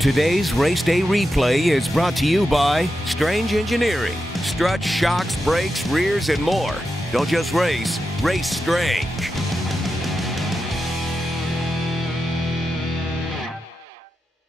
Today's race day replay is brought to you by Strange Engineering. Struts, shocks, brakes, rears, and more. Don't just race, race strange.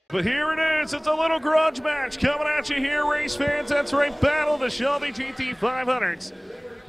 But here it is. It's a little grudge match coming at you here, race fans. That's right, battle the Shelby GT 500s.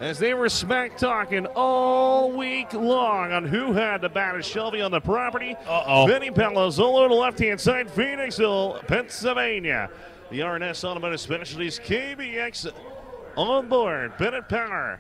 As they were smack talking all week long on who had the baddest Shelby on the property. Uh-oh. Vinny Palazzolo to left hand side, Phoenixville, Pennsylvania. The RNS Automotive Specialties KBX on board. Bennett Power.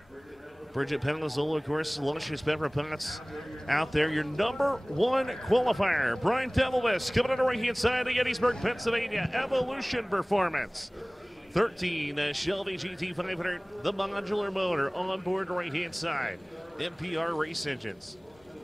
Bridget Palazzolo, of course, luscious pepper pots out there. Your number one qualifier, Brian Devilbiss, coming on the right hand side of Gettysburg, Pennsylvania. Evolution Performance. 13 uh, Shelby GT 500, the modular motor on board right hand side. MPR race engines.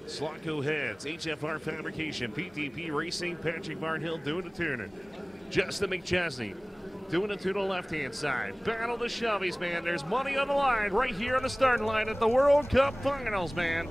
Slocco heads, HFR fabrication, PTP racing, Patrick Barnhill doing the tuning. Justin McChesney doing it to the left hand side. Battle the Shelby's, man. There's money on the line right here on the starting line at the World Cup Finals, man.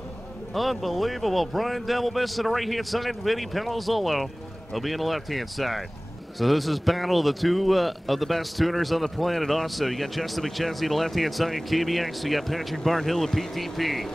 Unbelievable. Brian Devilbiss to the right hand side, Vinny Palazzolo will be on the left hand side. So this is battle of the two uh, of the best tuners on the planet. Also, you got Justin McChesney the left-hand side, of KBX. You got Patrick Barnhill with PTP.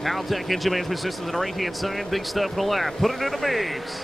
Haltech Engine Management Systems on the right-hand side. Big stuff on the left. Put it in the beams.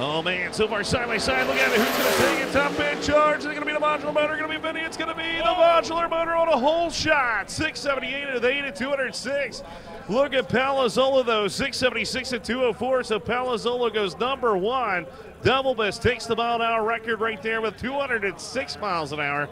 Oh man, so far side by side. Look at it. Who's going to take it? Top man charge. Is it going to be the modular motor? Going to be Vinny. It's going to be the modular motor on a hole shot. 678 to the 8 at 206. Look at Palazzolo though, 676 at 204. So Palazzolo goes number one. Devilbiss takes the mile an hour record right there with 206 miles an hour.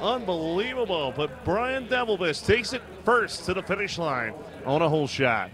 Unbelievable. But Brian Devilbiss takes it first to the finish line on a hole shot.